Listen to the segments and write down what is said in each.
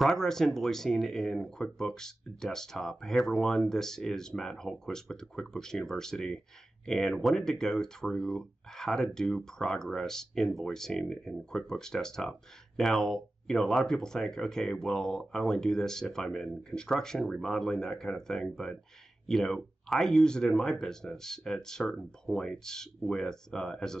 Progress invoicing in QuickBooks Desktop. Hey everyone, this is Matt Holquist with the QuickBooks University and wanted to go through how to do progress invoicing in QuickBooks Desktop. Now, you know, a lot of people think, okay, well, I only do this if I'm in construction, remodeling, that kind of thing. But, you know, I use it in my business at certain points with uh, as a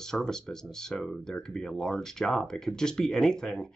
service business. So there could be a large job. It could just be anything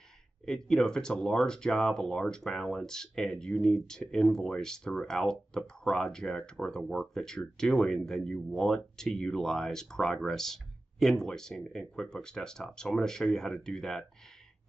it, you know, if it's a large job, a large balance, and you need to invoice throughout the project or the work that you're doing, then you want to utilize progress invoicing in QuickBooks Desktop. So I'm going to show you how to do that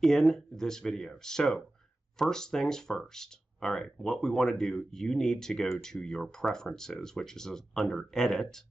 in this video. So first things first. All right, what we want to do, you need to go to your preferences, which is under edit,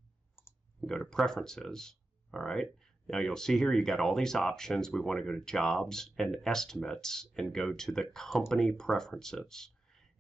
go to preferences. All right. Now you'll see here you got all these options. We want to go to jobs and estimates and go to the company preferences.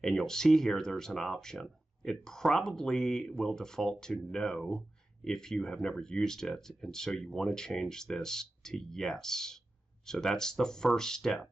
And you'll see here there's an option. It probably will default to no if you have never used it. And so you want to change this to yes. So that's the first step.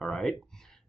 All right.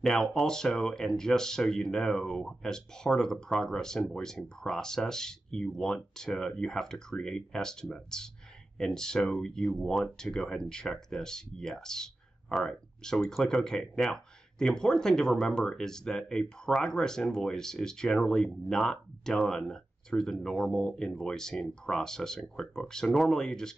Now also, and just so you know, as part of the progress invoicing process, you want to, you have to create estimates. And so you want to go ahead and check this yes. All right, so we click OK. Now, the important thing to remember is that a progress invoice is generally not done through the normal invoicing process in QuickBooks. So normally you just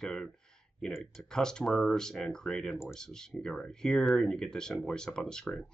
go you know, to customers and create invoices. You go right here and you get this invoice up on the screen.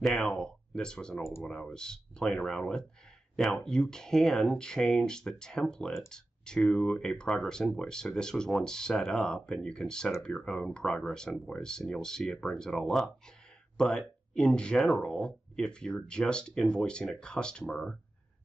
Now, this was an old one I was playing around with. Now, you can change the template to a progress invoice. So this was one set up and you can set up your own progress invoice and you'll see it brings it all up. But in general, if you're just invoicing a customer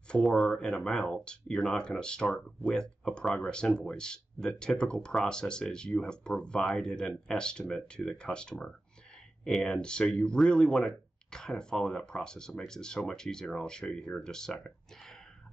for an amount, you're not going to start with a progress invoice. The typical process is you have provided an estimate to the customer. And so you really want to kind of follow that process. It makes it so much easier. And I'll show you here in just a second.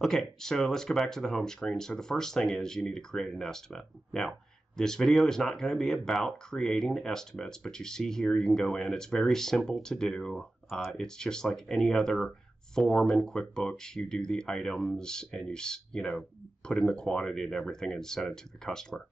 Okay, so let's go back to the home screen. So the first thing is you need to create an estimate. Now, this video is not going to be about creating estimates, but you see here you can go in. It's very simple to do. Uh, it's just like any other form in QuickBooks. You do the items and you you know put in the quantity and everything and send it to the customer.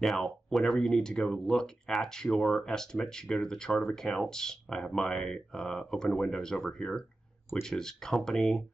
Now, whenever you need to go look at your estimates, you go to the chart of accounts. I have my uh, open windows over here, which is company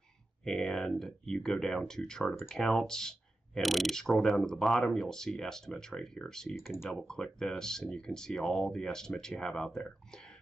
and you go down to chart of accounts. And when you scroll down to the bottom, you'll see estimates right here. So you can double click this and you can see all the estimates you have out there.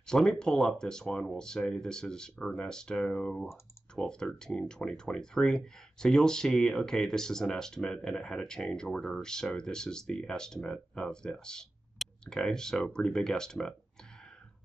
So let me pull up this one. We'll say this is Ernesto 1213 2023. So you'll see, okay, this is an estimate and it had a change order. So this is the estimate of this. Okay, so pretty big estimate.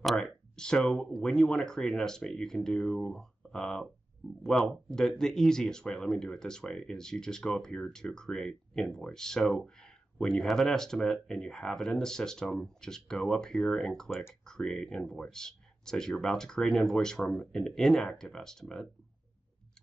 All right, so when you want to create an estimate, you can do uh, well, the, the easiest way, let me do it this way, is you just go up here to create invoice. So when you have an estimate and you have it in the system, just go up here and click create invoice. It says you're about to create an invoice from an inactive estimate.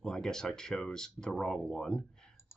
Well, I guess I chose the wrong one.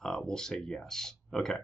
Uh, we'll say yes. Okay.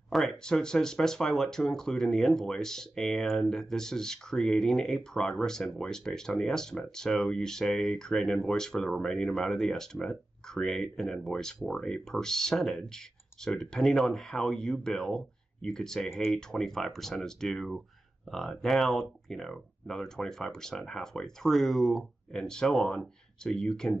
All right, so it says specify what to include in the invoice, and this is creating a progress invoice based on the estimate. So you say create an invoice for the remaining amount of the estimate, create an invoice for a percentage. So depending on how you bill, you could say, hey, 25% is due uh, now, you know, another 25% halfway through, and so on. So you can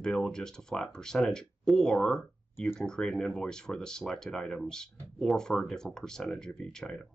bill just a flat percentage, or you can create an invoice for the selected items or for a different percentage of each item.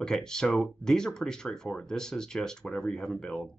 Okay, so these are pretty straightforward. This is just whatever you haven't billed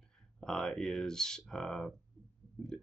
uh, is uh,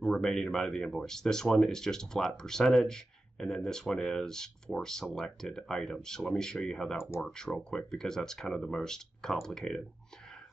remaining amount of the invoice. This one is just a flat percentage, and then this one is for selected items. So let me show you how that works real quick because that's kind of the most complicated.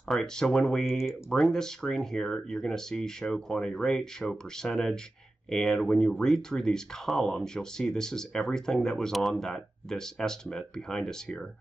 All right, so when we bring this screen here, you're going to see show quantity rate, show percentage, and when you read through these columns, you'll see this is everything that was on that this estimate behind us here.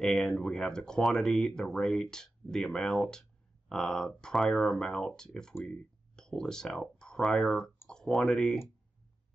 And we have the quantity, the rate, the amount, uh, prior amount, if we pull this out, prior quantity,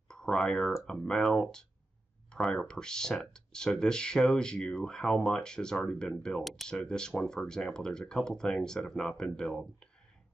prior amount, prior percent. So this shows you how much has already been billed. So this one, for example, there's a couple things that have not been billed.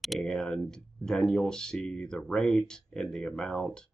And then you'll see the rate and the amount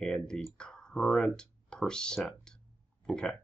and the current percent. Okay.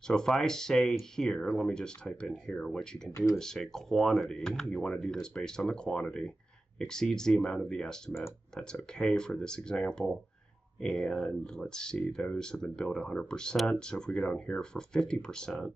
So if I say here, let me just type in here, what you can do is say quantity. You want to do this based on the quantity. Exceeds the amount of the estimate. That's okay for this example. And let's see, those have been billed 100%. So if we go down here for 50%,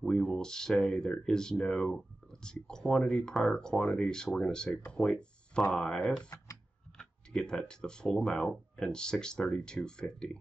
we will say there is no, let's see, quantity, prior quantity. So we're going to say 0.5 to get that to the full amount and 632.50.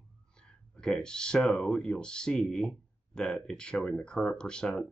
Okay, so you'll see that it's showing the current percent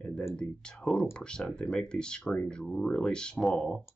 and then the total percent. They make these screens really small.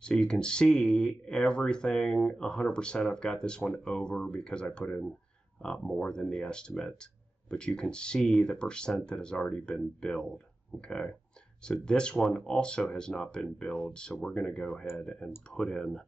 So you can see everything 100%. I've got this one over because I put in uh, more than the estimate. But you can see the percent that has already been billed. Okay. So this one also has not been billed. So we're going to go ahead and put in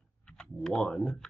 one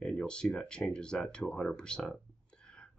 and you'll see that changes that to 100%.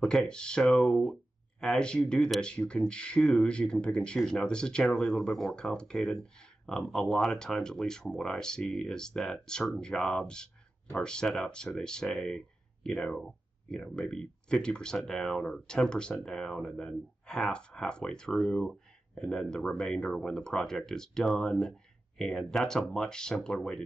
Okay, so as you do this, you can choose, you can pick and choose. Now, this is generally a little bit more complicated. Um, a lot of times, at least from what I see, is that certain jobs are set up so they say, you know, you know, maybe 50% down or 10% down, and then half halfway through, and then the remainder when the project is done. And that's a much simpler way to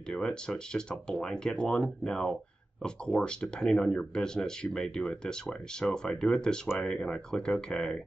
do it. So it's just a blanket one. Now, of course, depending on your business, you may do it this way. So if I do it this way and I click OK,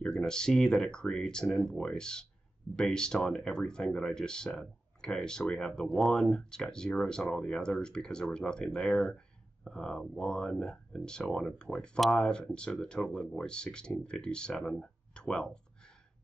you're going to see that it creates an invoice based on everything that I just said. Okay, so we have the one, it's got zeros on all the others because there was nothing there. Uh, one and so on at 0.5 and so the total invoice 1657.12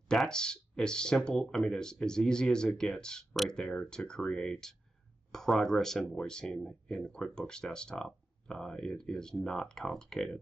that's as simple i mean as, as easy as it gets right there to create progress invoicing in QuickBooks Desktop. Uh, it is not complicated.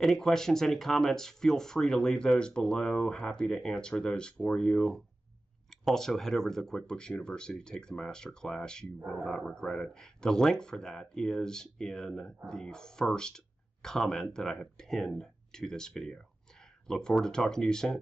Any questions, any comments, feel free to leave those below. Happy to answer those for you. Also, head over to the QuickBooks University, take the master class. You will not regret it. The link for that is in the first comment that I have pinned to this video. Look forward to talking to you soon.